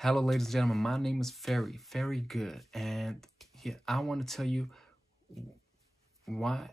Hello, ladies and gentlemen. My name is Fery. Fery good, and yeah, I want to tell you why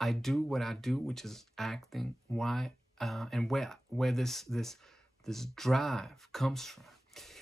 I do what I do, which is acting. Why uh, and where where this this this drive comes from.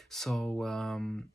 So um,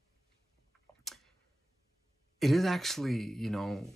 it is actually you know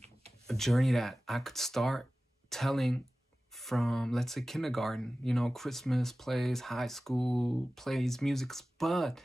a journey that I could start telling from let's say kindergarten, you know, Christmas plays, high school plays, music, but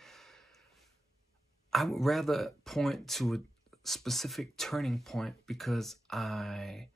I would rather point to a specific turning point because I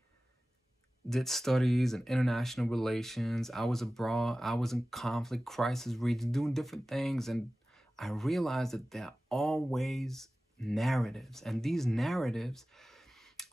did studies in international relations. I was abroad. I was in conflict, crisis region, doing different things. And I realized that there are always narratives. And these narratives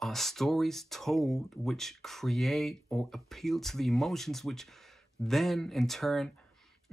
are stories told which create or appeal to the emotions, which then in turn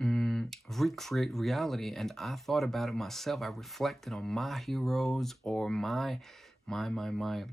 mm, recreate reality. And I thought about it myself. I reflected on my heroes or my my my my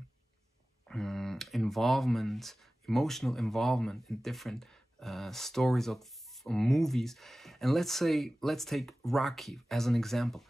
um, involvement, emotional involvement in different uh, stories of, of movies. And let's say let's take Rocky as an example,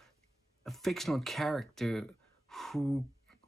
a fictional character who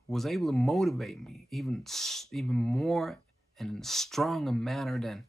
was able to motivate me even even more and in a stronger manner than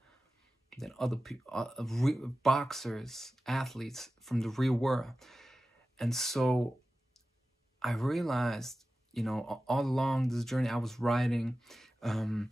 than other people, uh, boxers, athletes from the real world. And so I realized, you know, all along this journey, I was writing um,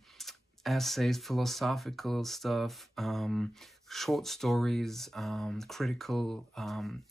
essays, philosophical stuff, um, short stories, um, critical, um,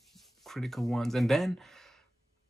critical ones, and then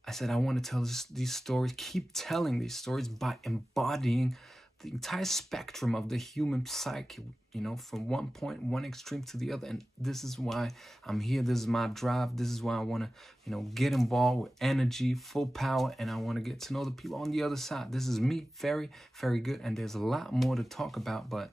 I said, I want to tell this, these stories, keep telling these stories by embodying the entire spectrum of the human psyche, you know, from one point, one extreme to the other. And this is why I'm here. This is my drive. This is why I want to, you know, get involved with energy, full power, and I want to get to know the people on the other side. This is me, Fery, Fery good. And there's a lot more to talk about, but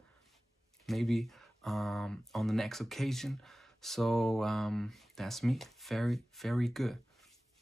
maybe um, on the next occasion. So um, that's me, Fery, Fery good.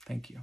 Thank you.